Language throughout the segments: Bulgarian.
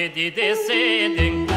Sedi de sedin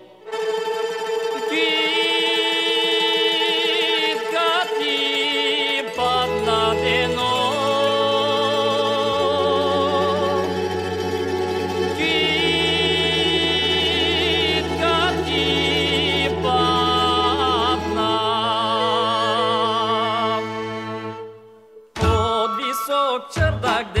Çardak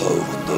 더욱더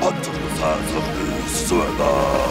안정사상을 수행하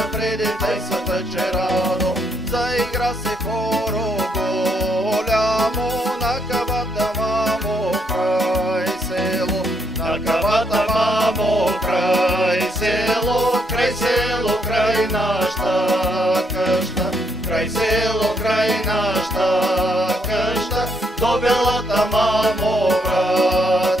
дете и светлече рано, заигра се хоро голямо на кабата мамо край село. На кабата мамо край село, край село, край нашата къща. Край село, край нашата къща, до белата мамо брат.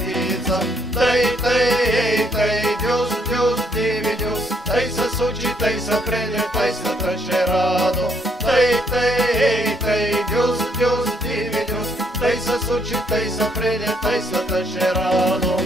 sučitaj sa preljetaj sa trašerado Taj, taj, taj, djus, djus, divi djus Taj sa sučitaj sa preljetaj sa trašerado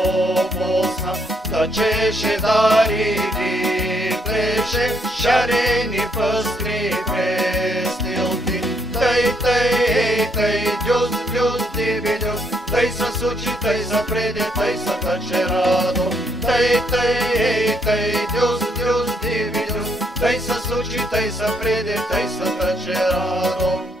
Ce dari di pleșe, șareni păstri prestilti. Tăi, tăi, ei, tăi, dios, dios, dividios, tăi să suci, tăi să prede, tăi să tace rado. Tăi, tăi, ei, tăi, dios, dios, dividios, tăi să suci, tăi să prede, tăi să tace rado.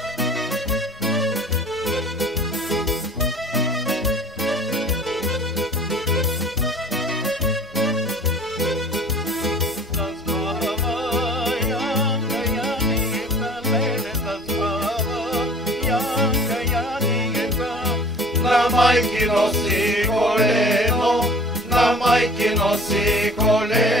На майкино си колено,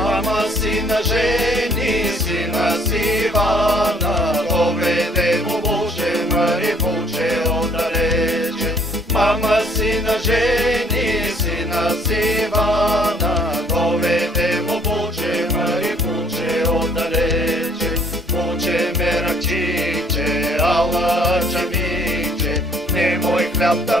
сина жени, сина си Ивана, доведе му Боже, Мари Боже отдалече. Мама сина жени, сина си Ивана, доведе му Боже, Мари Боже отдалече. Боже мерачиче, ала чавиче, не мой хляб да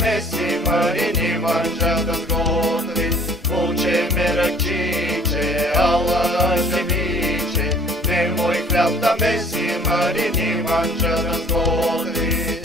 меси, Мари ни манжа да сготви. Боже мерачиче, ала чавиче, не мой хляб да меси, Мари ни манжа да сготви.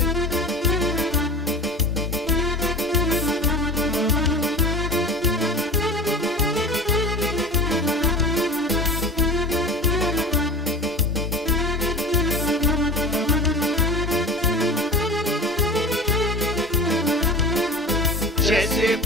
Че си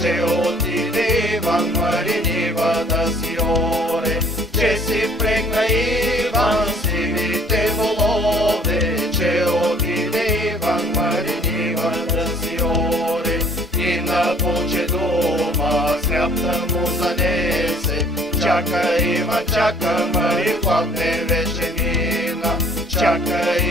ще отиде Иван Маринива да си оре. Че си прегна Иван сивите волове, че отиде Иван Маринива да си оре. И на Боче дома сляпта му занесе, чака Иван, чака Мари, платне вече вина. Чака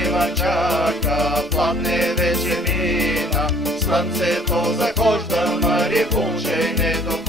Иван, чака, пладне вече мина, слънцето захожда, Мари Боже не дохожда. –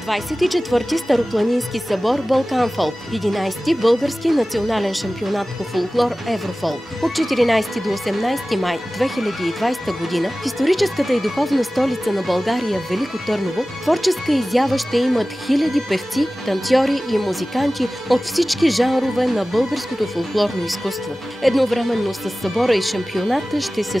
24-ти Старопланински събор Балканфолк, 11-ти Български национален шампионат по фолклор Еврофолк. От 14 до 18 май 2020 година в историческата и духовна столица на България Велико Търново творческа изява ще имат хиляди певци, танцори и музиканти от всички жанрове на българското фолклорно изкуство. Едновременно с събора и шампионата ще се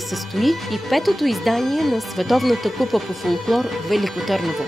състои и петото издание на Световната купа по фолклор Велико Търново.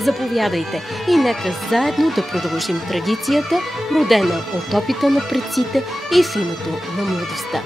Заповядайте и нека заедно да продължим традицията, родена от опита на предците и в името на младостта.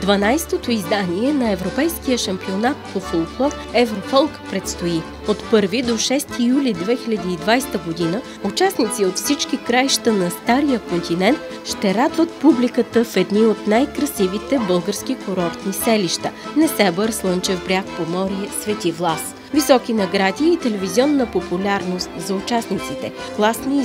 12-то издание на Европейския шампионат по фолклор Еврофолк предстои. От 1 до 6 юли 2020 година участници от всички краища на Стария континент ще радват публиката в едни от най-красивите български курортни селища – Несебър, Слънчев бряг, Поморие, Свети Влас. Високи награди и телевизионна популярност за участниците, класни и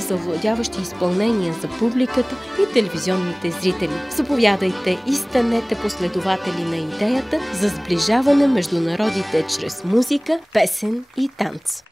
завладяващи изпълнения за публиката и телевизионните зрители. Заповядайте и станете последователи на идеята за сближаване между народите чрез музика, песен и танц.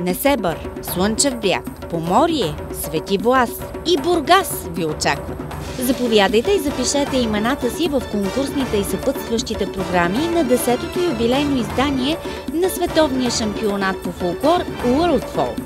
Несебър, Слънчев бряг, Поморие, Свети Влас и Бургас ви очакват. Заповядайте и запишете имената си в конкурсните и съпътстващите програми на 10-то юбилейно издание на световния шампионат по фолклор World Folk.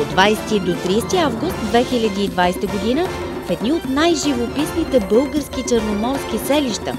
От 20 до 30 август 2020 година в едни от най-живописните български черноморски селища.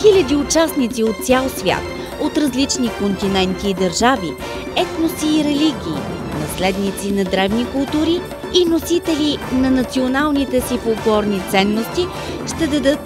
Хиляди участници от цял свят, от различни континенти и държави, етноси и религии, наследници на древни култури и носители на националните си фолклорни ценности ще дадат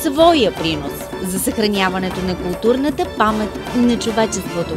своя принос за съхраняването на културната памет на човечеството.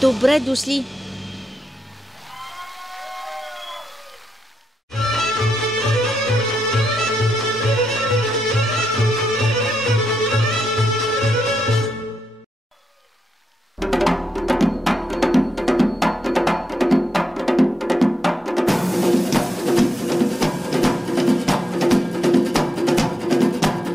Добре дошли